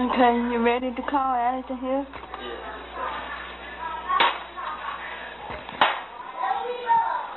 Okay, you ready to call Allison here?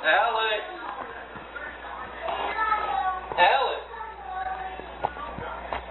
Alex. Alex.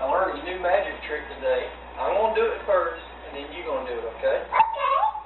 I learned a new magic trick today. I'm gonna do it first, and then you're gonna do it, okay?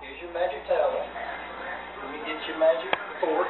Here's your magic towel. Let me get your magic fork.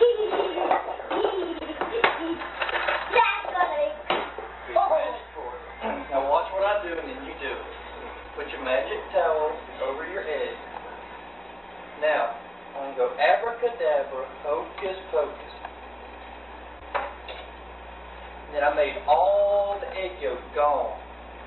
Here's your magic fork. Now watch what I do, and then you do it. Put your magic towel over your head. Now, I'm gonna go abracadabra, hocus pocus. Then I made all the egg yolk gone.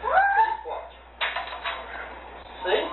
See? Watch. See?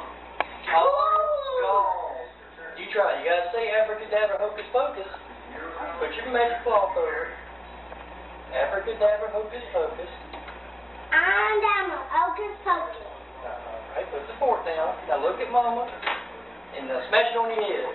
All gone. You try. You gotta say abracadabra, hocus pocus. Put your magic cloth over it. Abracadabra, hocus pocus. forth now. Now look at Mama and uh, smash it on your head.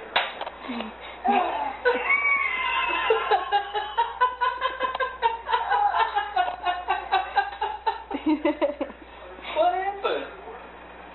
what happened?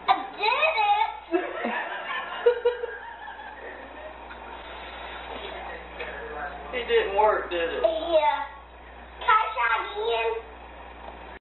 I did it. it didn't work, did it? Yeah.